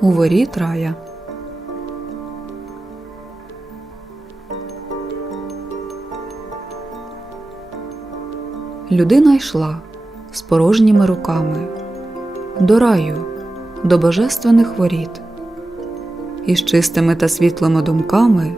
У воріт рая. Людина йшла з порожніми руками до раю, до божественних воріт, і з чистими та світлими думками,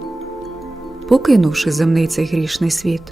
покинувши земний цей грішний світ.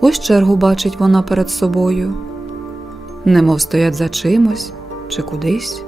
Ось чергу бачить вона перед собою, немов стоять за чимось чи кудись.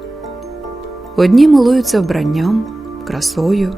Одні милуються вбранням, красою,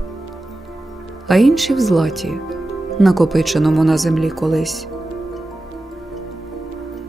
а інші в златі, накопиченому на землі колись.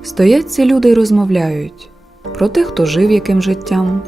Стоять ці люди й розмовляють про те, хто жив яким життям,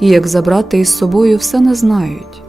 і як забрати із собою все не знають,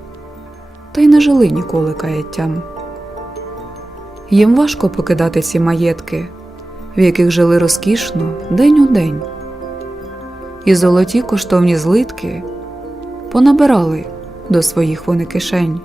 та й не жили ніколи каяттям. Їм важко покидати ці маєтки, в яких жили розкішно день у день, і золоті коштовні злитки понабирали до своїх вони кишень.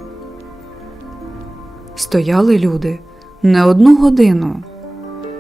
Стояли люди не одну годину.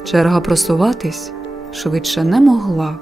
Черга просуватись швидше не могла.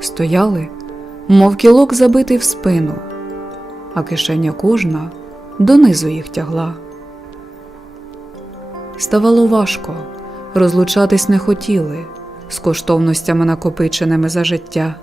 Стояли, мов кілок забитий в спину, а кишеня кожна донизу їх тягла. Ставало важко, розлучатись не хотіли з коштовностями, накопиченими за життя.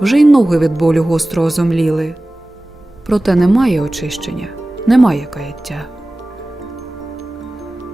Вже й ноги від болю гостро озомліли. Проте немає очищення, немає каяття.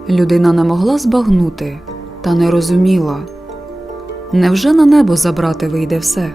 Людина не могла збагнути та не розуміла, невже на небо забрати вийде все?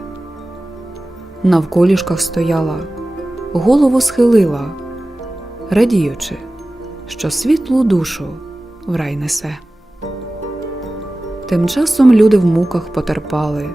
Навколішках стояла, голову схилила, радіючи, що світлу душу в рай несе. Тим часом люди в муках потерпали,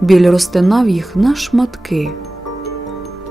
біль розтинав їх на шматки,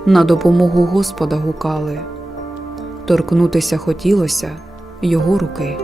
на допомогу Господа гукали, торкнутися хотілося його руки.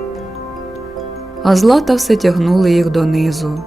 А злата все тягнули їх донизу,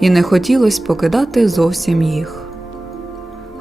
і не хотілось покидати зовсім їх.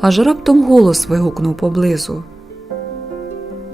Аж раптом голос вигукнув поблизу.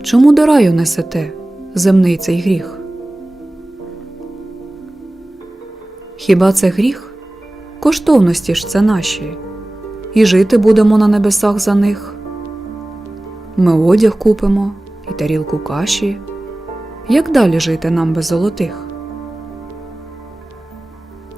Чому до раю несете земний цей гріх? Хіба це гріх? Коштовності ж це наші, і жити будемо на небесах за них. Ми одяг купимо і тарілку каші. Як далі жити нам без золотих?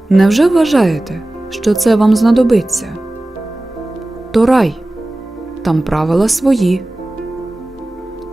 Невже вважаєте, що це вам знадобиться? То рай, там правила свої.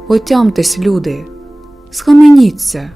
Отямтесь, люди, схаменіться.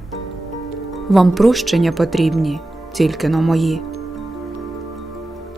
Вам прощення потрібні, тільки на мої.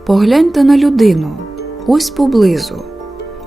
Погляньте на людину ось поблизу,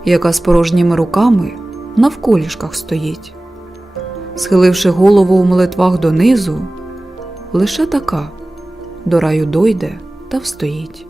яка з порожніми руками навколішках стоїть, схиливши голову у молитвах донизу, лише така до раю дойде та встоїть.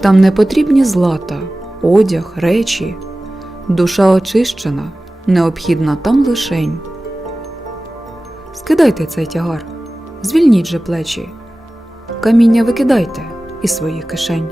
Там не потрібні злата, одяг, речі, душа очищена, необхідна там лишень. Скидайте цей тягар, звільніть же плечі, каміння викидайте із своїх кишень.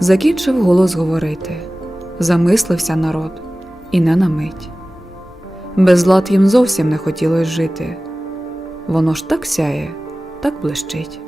Закінчив голос говорити, замислився народ, і не на мить. Без злат їм зовсім не хотілось жити. Воно ж так сяє, так блищить.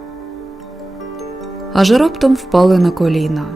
Аж раптом впали на коліна,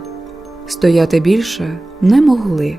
стояти більше не могли.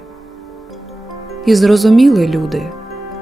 І зрозуміли люди,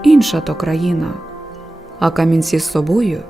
інша то країна, а камінці з собою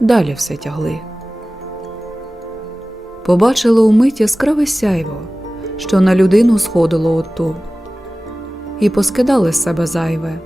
далі все тягли. Побачили умить яскраве сяйво, що на людину сходило оту, і поскидали з себе зайве,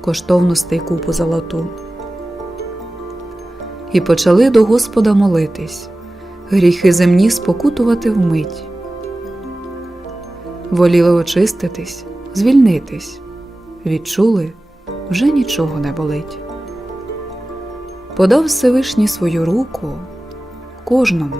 коштовностей купу золоту і почали до Господа молитись, гріхи земні спокутувати вмить. Воліли очиститись, звільнитись, відчули, вже нічого не болить. Подав Всевишній свою руку кожному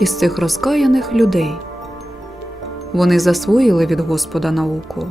із цих розкаяних людей. Вони засвоїли від Господа науку,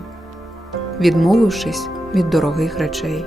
відмовившись від дорогих речей.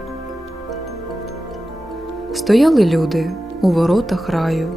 Стояли люди у воротах раю,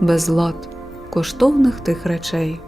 без лад, коштовних тих речей.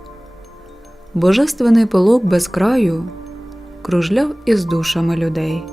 Божественний пилок без краю кружляв із душами людей.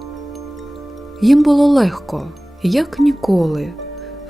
Їм було легко, як ніколи,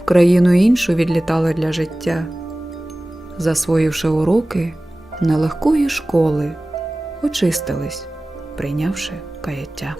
країну іншу відлітали для життя. засвоївши уроки нелегкої школи, очистились, прийнявши каяття.